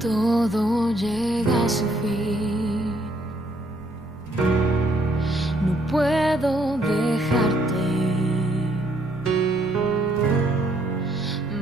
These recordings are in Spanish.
todo llega a su fin. No puedo dejarte.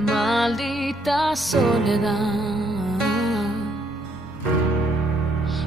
Maldita soledad.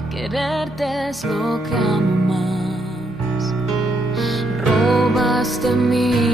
Quererte es lo que amo más. Robaste mi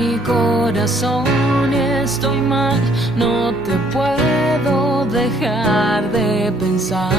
corazón estoy mal. No te puedo dejar de pensar.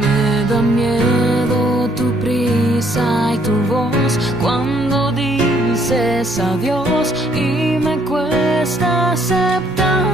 Me da miedo tu prisa y tu voz cuando dices adiós y me cuesta aceptar.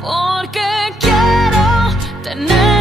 Porque quiero tenerte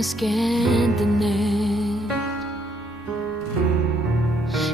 Que entender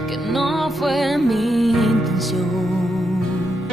que no fue mi intención.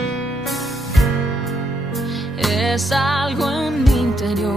Es algo en mi interior.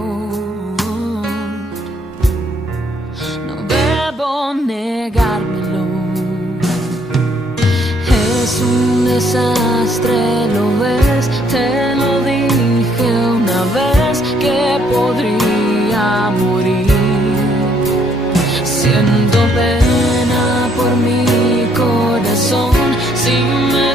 No debo negármelo. Es un desastre, lo ves, te lo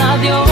adiós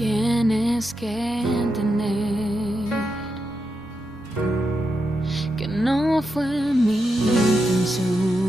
Tienes que entender que no fue mi intención.